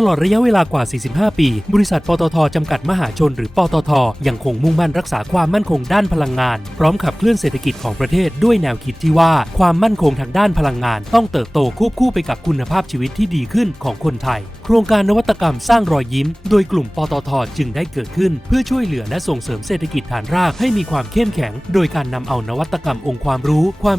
ตลอดระยะเวลากว่า 45 ปี บริษัทปตทจำกัดมหาชนหรือปตท ยังคงมุ่งมั่นรักษาความมั่นคงด้านพลังงาน พร้อมขับเคลื่อนเศรษฐกิจของประเทศด้วยแนวคิดที่ว่าความมั่นคงทางด้านพลังงาน ต้องเติบโตควบคู่ไปกับคุณภาพชีวิตที่ดีขึ้นของคนไทย โครงการนวัตกรรมสร้างรอยยิ้ม โดยกลุ่มปตทจึงได้เกิดขึ้น เพื่อช่วยเหลือและส่งเสริมเศรษฐกิจฐานรากให้มีความเข้มแข็ง โดยการนำเอานวัตกรรมองค์ความรู้ ความ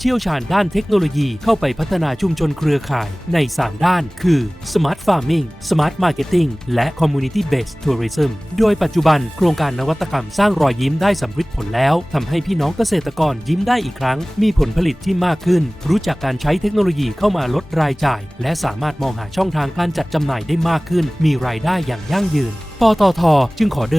เชี่ยวชาญด้านเทคโนโลยี เข้าไปพัฒนาชุมชนเครือข่าย ใน 3 ด้าน คือ Smart Farming Smart Marketing และ Community Based Tourism โดยปัจจุบันโครงการนวัตกรรมสร้างรอยยิ้มได้สำเร็จผลแล้วทำให้พี่น้องเกษตรกรยิ้มได้อีกครั้ง มีผลผลิตที่มากขึ้น รู้จักการใช้เทคโนโลยีเข้ามาลดรายจ่าย และสามารถมองหาช่องทางการจัดจำหน่ายได้มากขึ้น มีรายได้อย่างยั่งยืนปตท จึงขอเดิ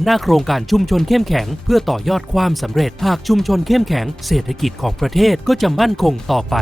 นหน้าโครงการชุมชนเข้มแข็ง เพื่อต่อยอดความสำเร็จ หากชุมชนเข้มแข็ง เศรษฐกิจของประเทศก็จะมั่นคงต่อไป